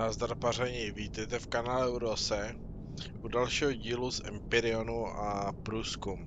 Nazdar paření, vítejte v kanále Urose u dalšího dílu z Empyrionu a průzkum.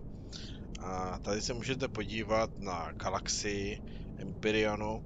A tady se můžete podívat na galaxii Empyrionu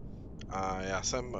a já jsem uh,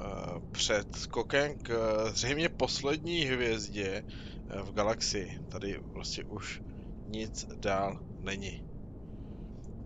před skokem k uh, zřejmě poslední hvězdě uh, v galaxii. Tady prostě už nic dál není.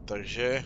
Takže...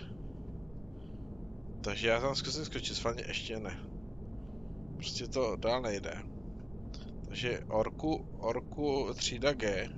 Takže já tam zkusím skočit, schválně ještě ne. Prostě to dál nejde. Takže orku, orku třída G.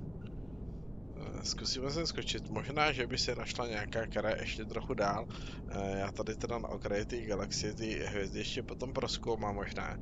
Eh, zkusíme se skočit. Možná, že by se našla nějaká, která je ještě trochu dál. Eh, já tady teda na okraji té galaxie, ty hvězdy ještě potom proskoumám možná.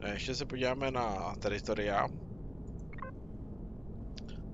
Eh, ještě se podíváme na teritoria.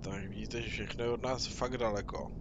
Tak vidíte, že všechno je od nás fakt daleko.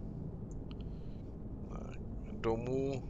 Domů...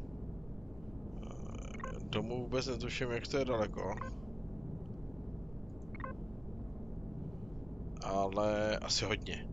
Domů vůbec netuším, jak to je daleko. Ale asi hodně.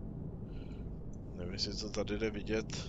Nevím, jestli to tady jde vidět.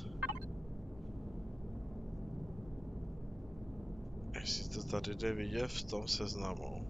Jestli to tady jde vidět v tom seznamu.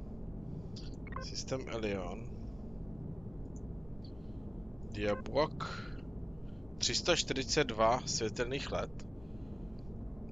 Systém Elion. Diablock. 342 světelných let.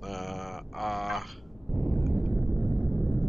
Uh, a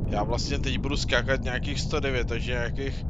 já vlastně teď budu skákat nějakých 109, takže nějakých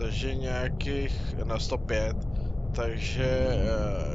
takže nějakých na 105, takže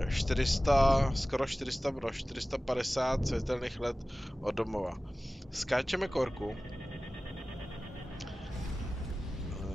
400, eh, skoro 400, bylo 450 světelných let od domova. Skáčeme korku.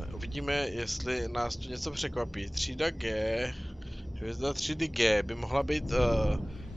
Eh, uvidíme, jestli nás tu něco překvapí. Třída G, hvězda třídy G by mohla být uh,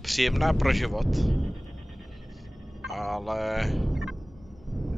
příjemná pro život, ale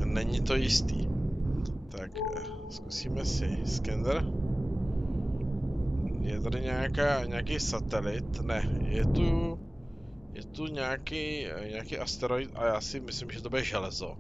není to jistý. Tak, zkusíme si skener. Je tady nějaká, nějaký satelit? Ne, je tu... Je tu nějaký, nějaký asteroid a já si myslím, že to bude železo.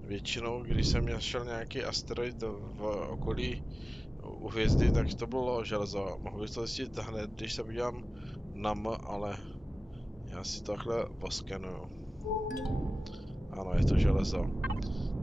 Většinou, když jsem našel nějaký asteroid v okolí u hvězdy, tak to bylo železo. Mohl bych to zjistit hned, když se podívám na M, ale já si to takhle poskenuju. Ano, je to železo.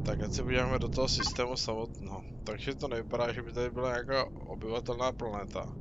Tak ať se podíváme do toho systému samotného. Takže to nevypadá, že by tady byla nějaká obyvatelná planeta.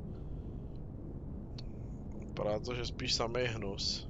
Vypadá to, že spíš samý hnus.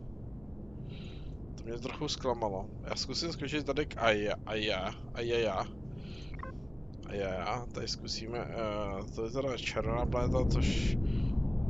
To mě trochu zklamalo. Já zkusím skočit tady k Aja, Aja, Aja, Aja, tady zkusíme, uh, to je teda červená planeta, což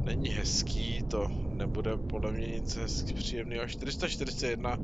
není hezký, to nebude podle mě nic hezký, příjemného. 441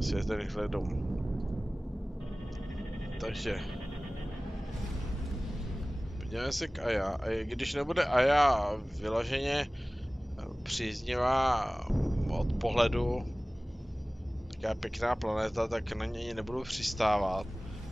světelných ledů. Takže... Podíváme se k Aja. A když nebude Aja vyloženě eh, příznivá od pohledu, taká pěkná planeta, tak na něj nebudu přistávat.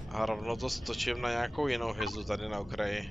A rovno to stočím na nějakou jinou hvězdu tady na okraji.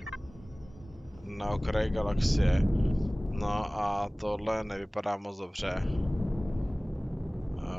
Na okraji galaxie. No a tohle nevypadá moc dobře.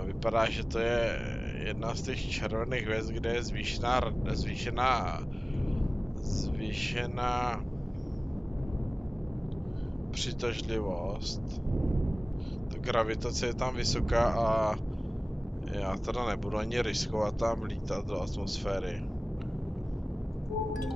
Vypadá, že to je jedna z těch červených hvězd, kde je zvýšená, zvýšená, zvýšená přitažlivost. Ta gravitace je tam vysoká a já teda nebudu ani riskovat tam lítat do atmosféry.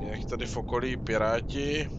Jak tady v okolí Piráti,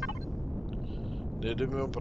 Nedymium,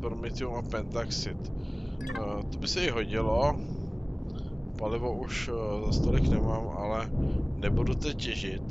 Prometheum a Pentaxid. Uh, to by se i hodilo. Palivo už uh, za stolik nemám, ale nebudu teď těžit.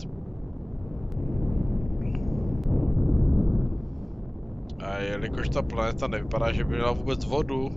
A jelikož ta planeta nevypadá, že by měla vůbec vodu,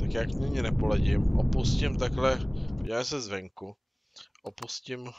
tak jak nyní nepoledím, opustím takhle, podívej se zvenku, opustím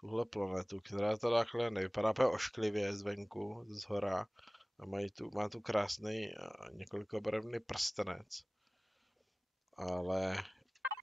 tuhle planetu, která teda takhle nevypadá úplně ošklivě zvenku, z hora. A mají tu, má tu krásný několikobarevný prstenec. Ale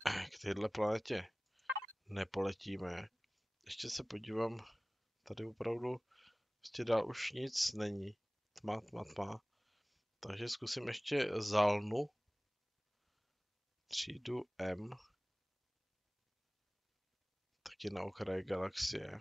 k téhle planetě nepoletíme. Ještě se podívám, tady opravdu prostě dál už nic není. Tma, tma, tma. Takže zkusím ještě Zalnu. Třídu M. Taky na okraji galaxie.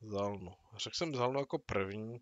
Zalnu. Řekl jsem Zalnu jako první,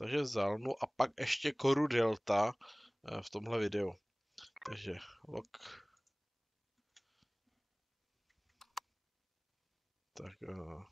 takže Zalnu a pak ještě Koru Delta eh, v tomhle videu. Takže log uh,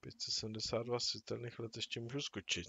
572 světelných let ještě můžu skočit.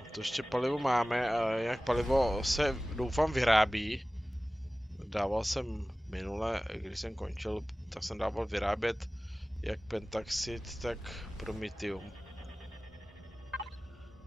A to ještě palivo máme a jak palivo se doufám vyrábí. Dával jsem minule, když jsem končil, tak jsem dával vyrábět jak Pentaxid, tak Prometheum.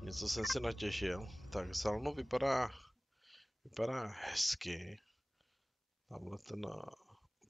Něco jsem si natěšil. Tak Salno vypadá, vypadá hezky. Tamhle ten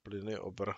plyny obr,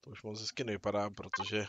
to už moc hezky nevypadá, protože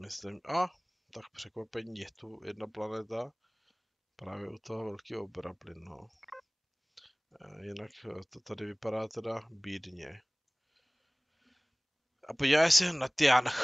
myslím, a tak překvapení je tu jedna planeta právě u toho velkého obra plynu. No. E, jinak to tady vypadá teda bídně. A podívej se na Tianch.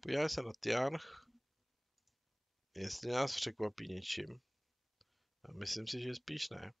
Podívej se na Tianch. Jestli nás překvapí něčím. A myslím si, že spíš ne.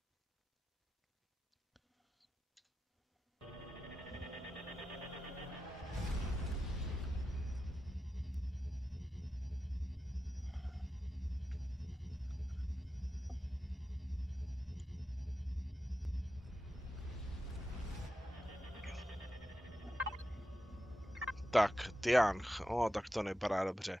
Tak, Tian. O, tak to nevypadá dobře.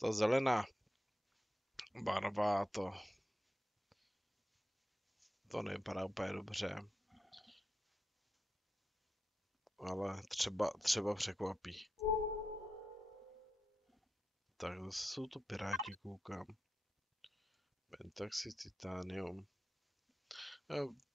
Ta zelená barva, to... To nevypadá úplně dobře. Ale třeba, třeba překvapí. Tak zase jsou to piráti, koukám. Pentaxi Titanium.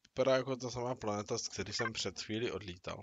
Vypadá jako ta samá planeta, z který jsem před chvíli odlítal.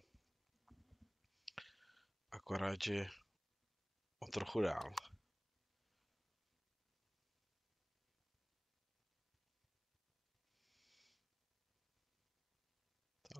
Akorát, že o trochu dál.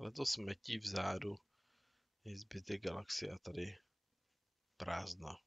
Tahle to smetí vzadu je zbytek galaxie a tady prázdno.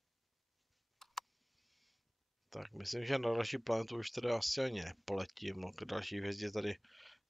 Tak myslím, že na další planetu už tady asi ani nepoletím, no k další hvězdě tady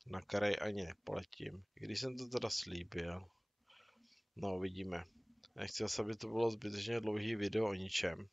na Karej ani nepoletím. Když jsem to teda slíbil. No, uvidíme. Nechci zase, aby to bylo zbytečně dlouhý video o ničem.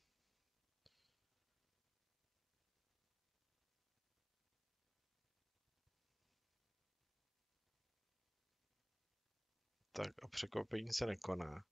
Tak a překvapení se nekoná.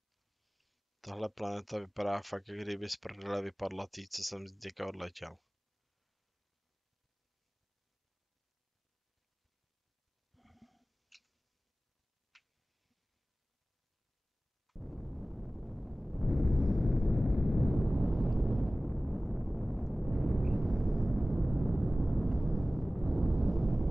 Tahle planeta vypadá fakt, jak kdyby z prdele vypadla tý, co jsem z odletěl.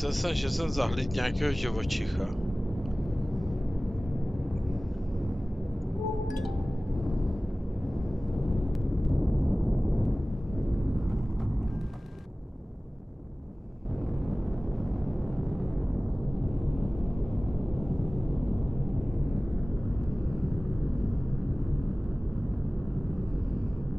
Myslel jsem, že jsem zahlíd nějakého živočicha.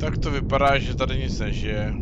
Tak to vypadá, že tady nic nežije.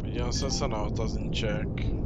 Podívám se se na otazníček.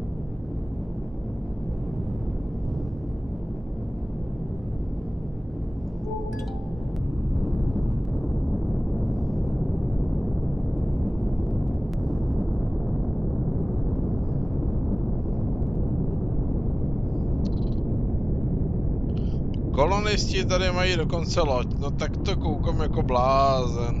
Kolonisti tady mají dokonce loď, no tak to koukám jako blázen.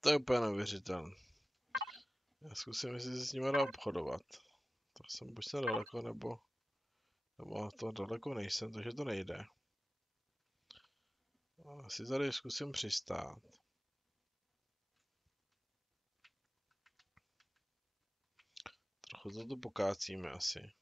To je úplně neuvěřitelné. Já zkusím, jestli se s nimi dá obchodovat. To jsem buď se daleko, nebo... Nebo to daleko nejsem, takže to nejde. Asi tady zkusím přistát. Trochu to tu pokácíme asi.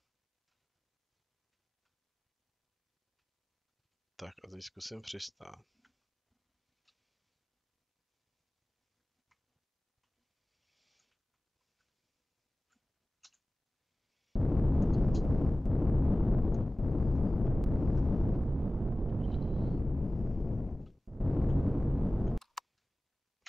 Tak a teď zkusím přistát.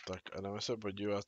Tak a jdeme se podívat.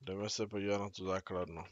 Jdeme se podívat na tu základnu.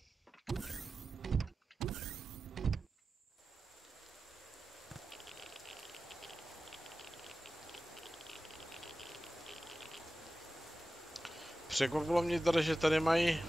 Překvapilo mě tady, že tady mají...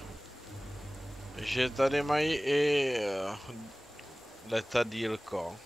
Že tady mají i... Eh, letadílko.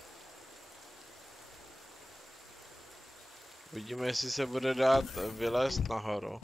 Vidíme, jestli se bude dát vylézt nahoru.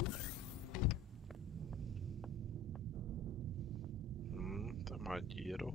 Hmm, to má díru.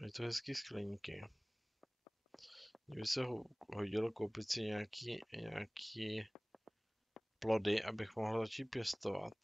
Je to hezký skleníky. Mně by se hodilo koupit si nějaký, nějaký plody, abych mohl začít pěstovat.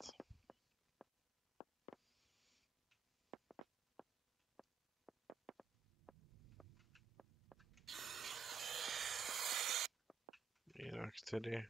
Jinak tedy...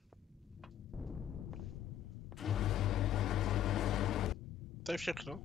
To je všechno.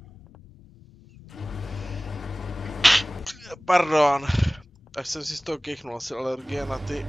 Pardon až jsem si z toho kýchnul, asi alergie na ty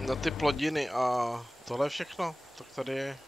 na ty plodiny a tohle všechno, tak tady je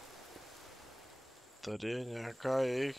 tady je nějaká jejich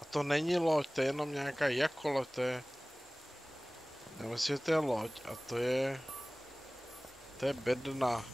a to není loď, to je jenom nějaká jako loď, to je nevím jestli to je loď a to je to je bedna.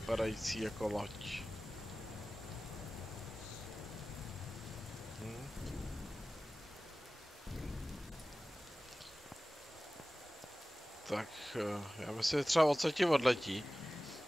Vypadající jako loď tak eh, já myslím, že třeba odsud ti odletí.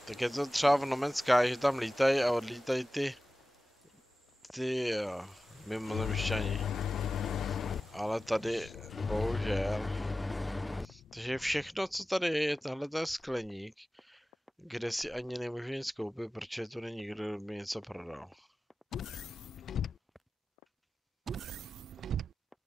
Tak je to třeba v No Man's Sky, že tam lítají a odlítají ty ty uh, mimozemšťani. Ale tady, bohužel. Takže všechno, co tady je, je tenhle ten skleník, kde si ani nemůžu nic koupit, protože tu není nikdo, kdo by něco prodal.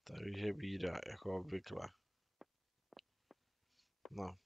Takže bída, jako obvykle. No.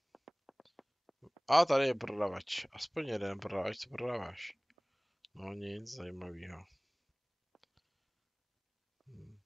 A tady je prodavač. Aspoň jeden prodavač, co prodáváš? No nic zajímavého. Hmm.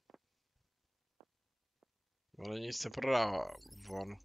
Ale nic se prodává. On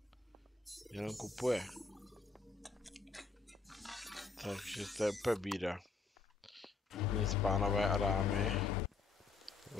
jenom kupuje. Takže to je úplně bída. Nic pánové a dámy.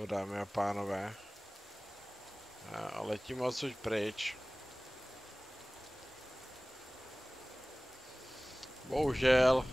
Dámy a pánové. A letím odsud pryč. Bohužel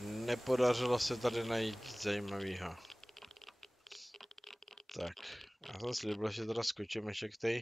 nepodařilo se tady najít nic zajímavého. Tak, já jsem slíbil, že teda skočím ještě k té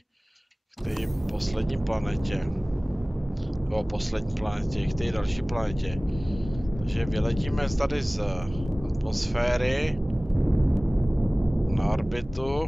k té poslední planetě. Nebo poslední planetě, k té další planetě. Takže vyletíme tady z atmosféry na orbitu.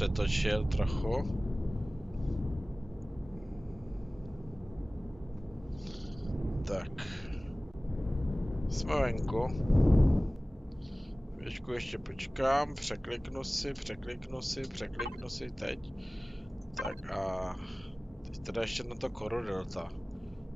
přetočil trochu. Tak. Jsme venku. Věčku ještě počkám, překliknu si, překliknu si, překliknu si teď. Tak a teď teda ještě na to koru delta.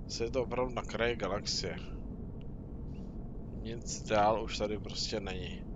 Asi je to opravdu na kraji galaxie. Nic dál už tady prostě není.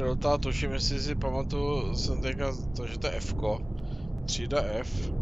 Delta, tuším, jestli si pamatuju, jsem teďka to, že to je F, -ko. třída F.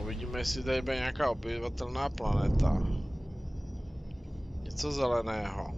Uvidíme, jestli tady bude nějaká obyvatelná planeta. Něco zeleného.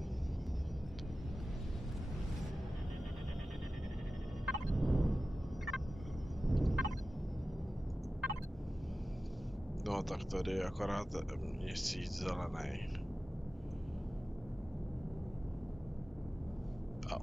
No tak tady je akorát měsíc zelený.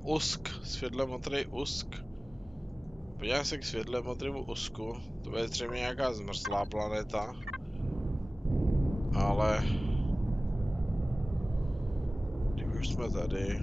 Usk, světle modrý usk. Podívej se k světle modrému usku. To bude třeba nějaká zmrzlá planeta. Ale... Když už jsme tady...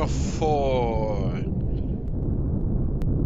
No foj.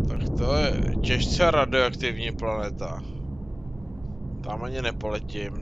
Tak to je těžce radioaktivní planeta. Tam ani nepoletím.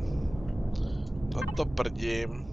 Na to prdím.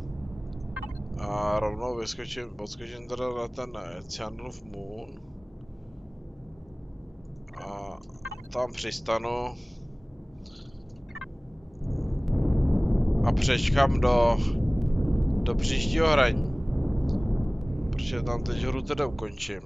A rovnou vyskočím, odskočím teda na ten Cyanurov Moon. A tam přistanu. A přečkám do, do příštího hraní. Protože tam teď hru teda ukončím.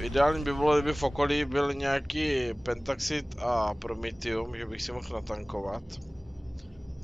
Ideální by bylo, kdyby v okolí byl nějaký Pentaxid a Prometheum, že bych si mohl natankovat.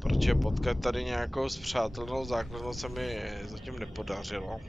Protože potkat tady nějakou zpřátelnou základnu se mi zatím nepodařilo.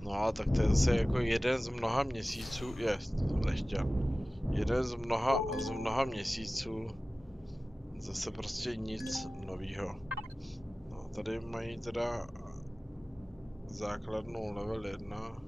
No a tak to je zase jako jeden z mnoha měsíců, je, jsem nechtěl. Jeden z mnoha, z mnoha měsíců, zase prostě nic novýho. Tady mají teda základnou level 1.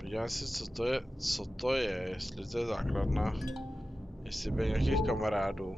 Podívám si, co to je, co to je, jestli to je základna, jestli by nějakých kamarádů.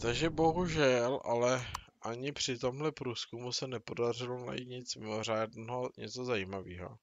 Takže bohužel, ale ani při tomhle průzkumu se nepodařilo najít nic mimořádného, něco zajímavého.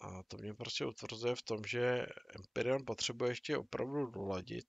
A to mě prostě utvrzuje v tom, že Empyrean potřebuje ještě opravdu doladit.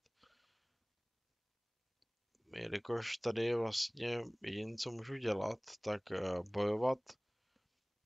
Jelikož tady vlastně jediné, co můžu dělat, tak bojovat,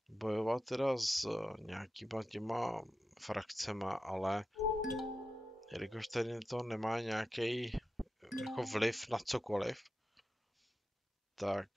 bojovat teda s nějakýma těma frakcema, ale jelikož tady to nemá nějaký jako vliv na cokoliv, tak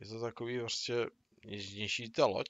je to takový prostě zničíte loď.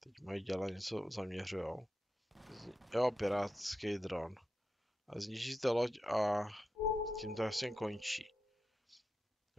Teď mají dělat něco zaměřujou. Jo, pirátský dron. A zničíte loď a tím to vlastně končí.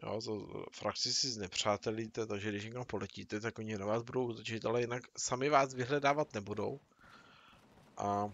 Jo, to frakci si znepřátelíte, takže když někam poletíte, tak oni na vás budou útočit, ale jinak sami vás vyhledávat nebudou. A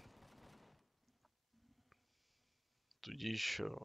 tudíž jo,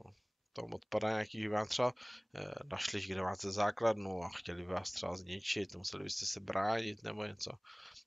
tam odpadá nějaký, vám třeba eh, našli, kde máte základnu a chtěli vás třeba zničit, museli byste se bránit nebo něco.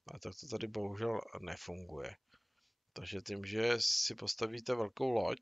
Ale tak to tady bohužel nefunguje. Takže tím, že si postavíte velkou loď,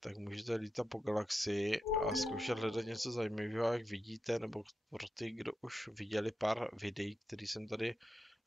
tak můžete lítat po galaxii a zkoušet hledat něco zajímavého, jak vidíte, nebo pro ty, kdo už viděli pár videí, které jsem tady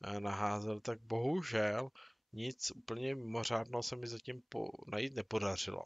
eh, naházel, tak bohužel nic úplně mimořádného se mi zatím po, najít nepodařilo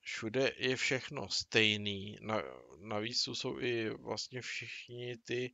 všude je všechno stejný. Na, navíc tu jsou i vlastně všichni ty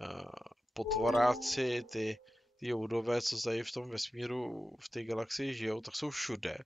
uh, potvoráci, ty, ty joudové, co tady v tom vesmíru, v té galaxii žijou, tak jsou všude.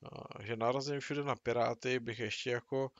Uh, že narazím všude na piráty bych ještě jako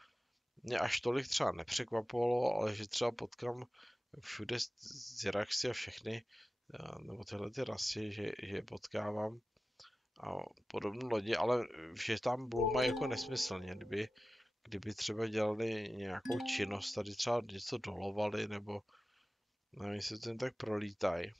mě až tolik třeba nepřekvapovalo, ale že třeba potkám všude Ziraxy a všechny, eh, nebo tyhle ty rasy, že, že je potkávám a podobné lodi, ale že tam mají jako nesmyslně, kdyby, kdyby třeba dělali nějakou činnost, tady třeba něco dolovali, nebo nevím, jestli to jen tak prolítají.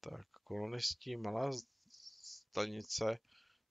Tak, kolonistí, malá stanice,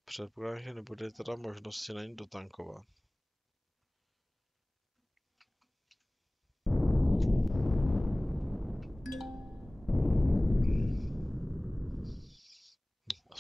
předpokládám, že nebude teda možnosti na ní dotankovat.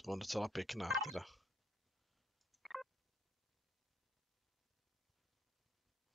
Aspoň docela pěkná teda.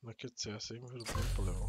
Nakeci, já si jim můžu doplnit palivo.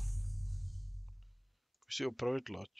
Už si opravit loď.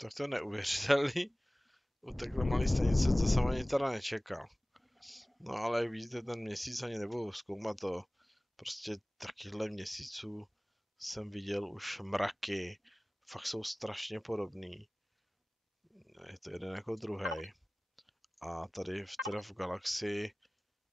Tak to je neuvěřitelný. U takhle malé stanice to jsem ani teda nečekal. No ale jak vidíte, ten měsíc ani nebudu zkoumat to. Prostě takovýchhle měsíců jsem viděl už mraky. Fakt jsou strašně podobný. Je to jeden jako druhý. A tady v, teda v galaxii,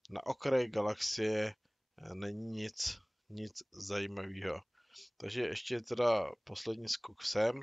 na okraji galaxie eh, není nic, nic zajímavého. Takže ještě teda poslední skok sem.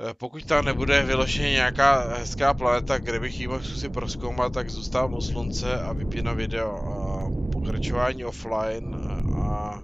Eh, pokud tam nebude vyloženě nějaká hezká planeta, kde bych ji mohl zkusit proskoumat, tak zůstávám u slunce a vypínám video a pokračování offline a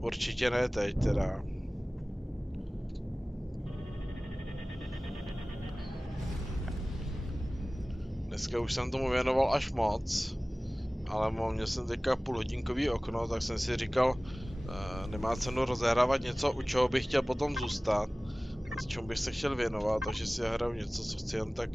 určitě ne teď teda. Dneska už jsem tomu věnoval až moc, ale měl jsem teďka půlhodinkový okno, tak jsem si říkal, uh, nemá cenu rozehrávat něco, u čeho bych chtěl potom zůstat čemu bych se chtěl věnovat, takže si hraju něco, co chci jen tak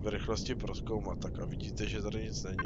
v rychlosti proskoumat, tak a vidíte, že tady nic není.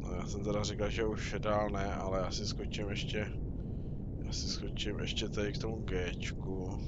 No já jsem teda říkal, že už dál ne, ale já si skočím ještě, já si skočím ještě tady k tomu Gčku.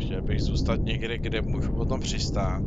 Chtěl bych zůstat někde, kde můžu potom přistát.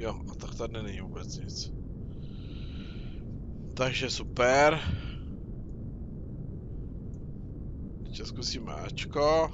Jo, a tak tady není vůbec nic. Takže super. Teď zkusíme Ačko.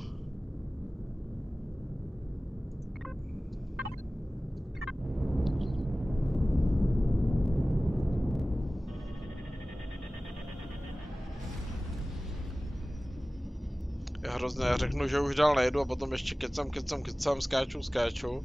Hrozné, já řeknu, že už dál nejdu a potom ještě kecam, kecam, kecam, skáču, skáču.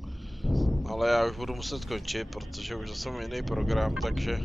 Ale já už budu muset končit, protože už zase mám jiný program, takže...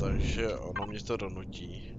Takže ono mě to donutí.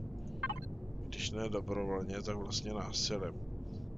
Když ne dobrovolně, tak vlastně násilím.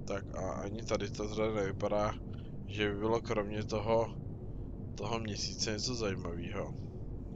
Tak a ani tady to teda nevypadá, že by bylo kromě toho, toho měsíce něco zajímavého.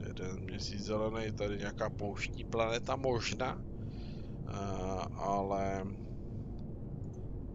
Jeden měsíc zelený, tady nějaká pouštní planeta možná. Uh, ale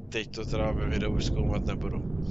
teď to teda ve videu zkoumat nebudu.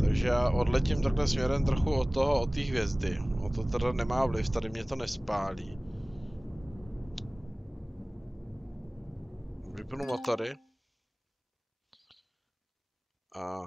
Takže já odletím takhle směrem trochu od toho, od té hvězdy. O to teda nemá vliv, tady mě to nespálí. Vypnu motory. A...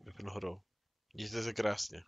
Vypnu hrou. Díte se krásně.